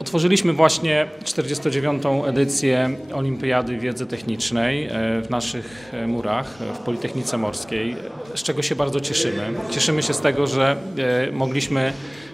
Otworzyliśmy właśnie 49. edycję Olimpiady Wiedzy Technicznej e, w naszych e, murach e, w Politechnice Morskiej, z czego się bardzo cieszymy. Cieszymy się z tego, że mogliśmy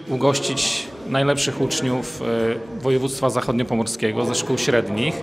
ugościć najlepszych uczniów województwa zachodniopomorskiego ze szkół średnich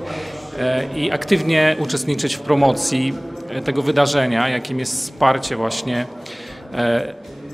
i aktywnie uczestniczyć w promocji tego wydarzenia, jakim jest wsparcie właśnie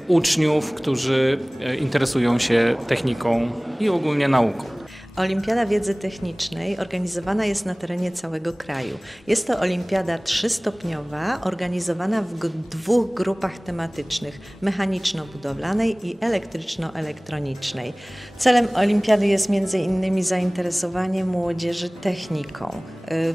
uczniów, którzy interesują się techniką i ogólnie nauką. Olimpiada Wiedzy Technicznej organizowana jest na terenie całego kraju. Jest to olimpiada trzystopniowa, organizowana w dwóch grupach tematycznych: mechaniczno-budowlanej i elektryczno-elektronicznej. Celem olimpiady jest innymi zainteresowanie młodzieży techniką, y,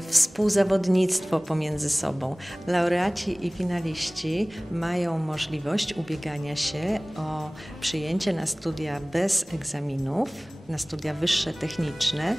współzawodnictwo pomiędzy sobą. Laureaci i finaliści mają możliwość ubiegania się o przyjęcie na studia bez egzaminów, na studia wyższe techniczne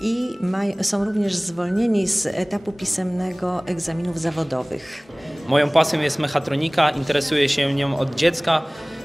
i są również zwolnieni z etapu pisemnego egzaminów zawodowych. Moją pasją jest mechatronika, interesuję się nią od dziecka.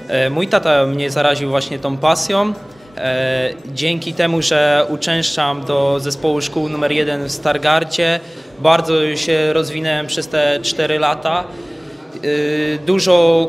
E, mój tata mnie zaraził właśnie tą pasją. E, dzięki temu, że uczęszczam do zespołu szkół numer 1 w Stargardzie, bardzo się rozwinąłem przez te 4 lata. E, dużo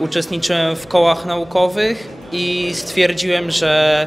uczestniczyłem w kołach naukowych i stwierdziłem, że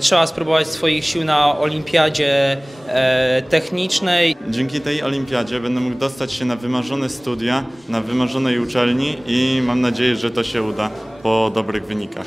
trzeba spróbować swoich sił na olimpiadzie e, technicznej. Dzięki tej olimpiadzie będę mógł dostać się na wymarzone studia, na wymarzonej uczelni i mam nadzieję, że to się uda po dobrych wynikach.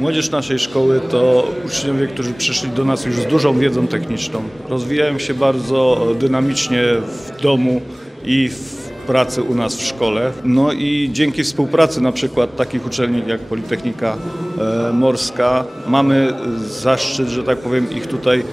Młodzież naszej szkoły to uczniowie, którzy przyszli do nas już z dużą wiedzą techniczną. Rozwijają się bardzo dynamicznie w domu i w pracy u nas w szkole. No i dzięki współpracy na przykład takich uczelni jak Politechnika e, Morska mamy zaszczyt, że tak powiem, ich tutaj e,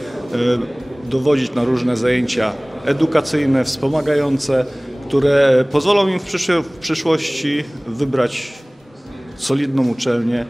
dowodzić na różne zajęcia edukacyjne, wspomagające, które pozwolą im w, przyszłości wybrać solidną uczelnię,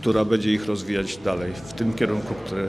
która będzie ich rozwijać dalej w tym kierunku, który,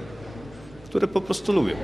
który po prostu lubią.